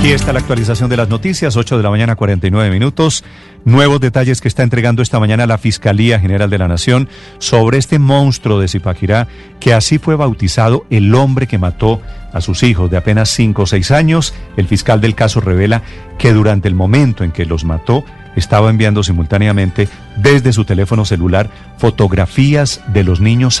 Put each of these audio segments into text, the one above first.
Aquí está la actualización de las noticias, 8 de la mañana, 49 minutos. Nuevos detalles que está entregando esta mañana la Fiscalía General de la Nación sobre este monstruo de Zipaquirá, que así fue bautizado el hombre que mató a sus hijos de apenas 5 o 6 años. El fiscal del caso revela que durante el momento en que los mató, estaba enviando simultáneamente desde su teléfono celular fotografías de los niños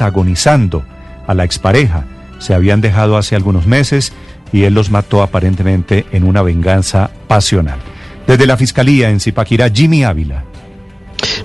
agonizando a la expareja. Se habían dejado hace algunos meses y él los mató aparentemente en una venganza pasional. Desde la Fiscalía en Zipaquirá, Jimmy Ávila.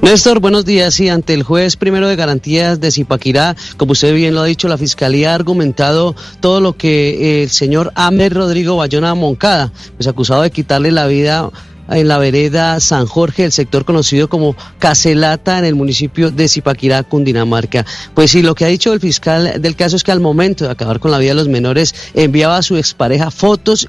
Néstor, buenos días. Y ante el juez primero de garantías de Zipaquirá, como usted bien lo ha dicho, la Fiscalía ha argumentado todo lo que el señor Amer Rodrigo Bayona Moncada, pues acusado de quitarle la vida en la vereda San Jorge, el sector conocido como Caselata, en el municipio de Zipaquirá, Cundinamarca. Pues sí, lo que ha dicho el fiscal del caso es que al momento de acabar con la vida de los menores, enviaba a su expareja fotos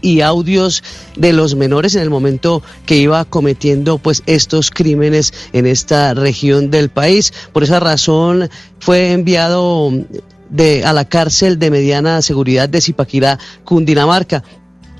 y audios de los menores en el momento que iba cometiendo pues estos crímenes en esta región del país. Por esa razón fue enviado de, a la cárcel de mediana seguridad de Zipaquirá, Cundinamarca.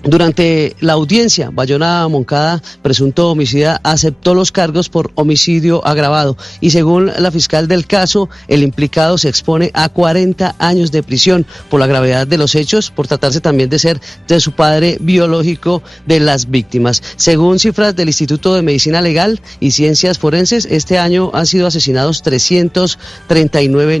Durante la audiencia, Bayona Moncada, presunto homicida, aceptó los cargos por homicidio agravado y según la fiscal del caso, el implicado se expone a 40 años de prisión por la gravedad de los hechos, por tratarse también de ser de su padre biológico de las víctimas. Según cifras del Instituto de Medicina Legal y Ciencias Forenses, este año han sido asesinados 339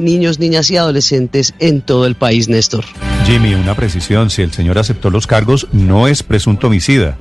niños, niñas y adolescentes en todo el país, Néstor. Jimmy, una precisión, si el señor aceptó los cargos, no es presunto homicida.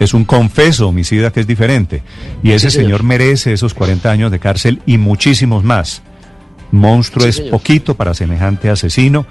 Es un confeso homicida que es diferente. Y ese Sí, señor. señor merece esos 40 años de cárcel y muchísimos más. Monstruo Sí, es señor. poquito para semejante asesino.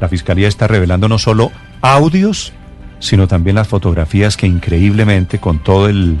La fiscalía está revelando no solo audios, sino también las fotografías que increíblemente, con todo el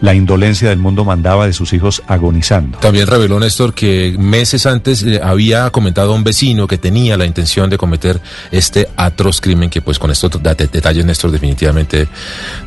la indolencia del mundo, mandaba de sus hijos agonizando. También reveló Néstor que meses antes eh, había comentado a un vecino que tenía la intención de cometer este atroz crimen que pues con estos detalles Néstor definitivamente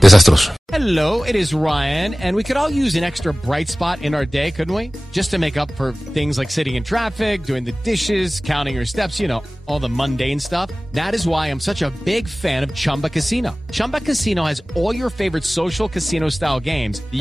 desastroso. Hello, it is Ryan, and we could all use an extra bright spot in our day, couldn't we? Just to make up for things like sitting in traffic, doing the dishes, counting your steps, you know, all the mundane stuff. That is why I'm such a big fan of Chumba Casino. Chumba Casino has all your favorite social casino style games that